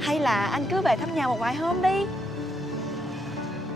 Hay là anh cứ về thăm nhà một vài hôm đi.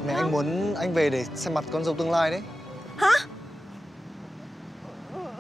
Mẹ anh muốn anh về để xem mặt con dâu tương lai đấy. Hả?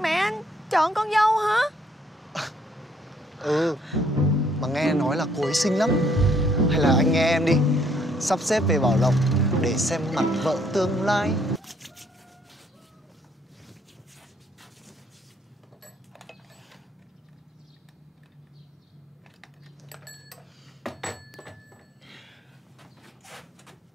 Mẹ anh chọn con dâu hả? Ừ Mà nghe nói là cô ấy xinh lắm. Hay là anh nghe em đi Sắp xếp về Bảo Lộc Để xem mặt vợ tương lai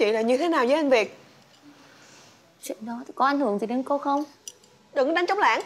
Chị là như thế nào với anh Việt? Chuyện đó thì có ảnh hưởng gì đến cô không? Đừng đánh trống lãng.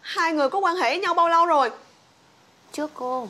Hai người có quan hệ với nhau bao lâu rồi? Trước cô.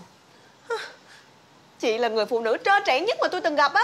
Chị là người phụ nữ trơ trẽn nhất mà tôi từng gặp á.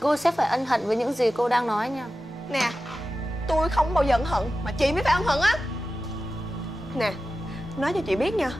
Cô sẽ phải ân hận với những gì cô đang nói nha. Nè Tôi không bao giờ ân hận Mà chị mới phải ân hận á. Nè Nói cho chị biết nha.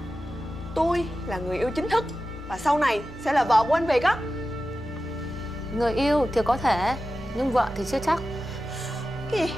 Tôi là người yêu chính thức Và sau này sẽ là vợ của anh Việt á Người yêu thì có thể Nhưng vợ thì chưa chắc. Cái gì?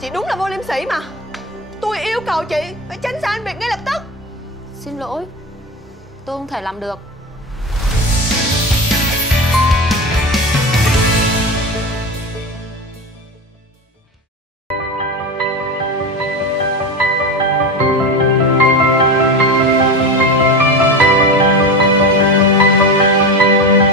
Chị đúng là vô liêm sỉ mà. Tôi yêu cầu chị phải tránh xa anh Việt ngay lập tức. Xin lỗi Tôi không thể làm được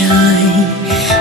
trời.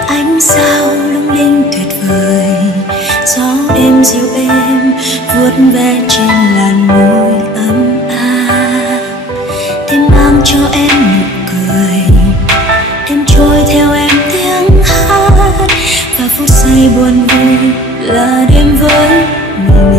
Ánh sao lung linh tuyệt vời, gió đêm dịu êm, vuốt ve trên làn môi ấm áp. Đêm mang cho em nụ cười đêm trôi theo em tiếng hát. Và phút giây buồn vui là đêm với mình.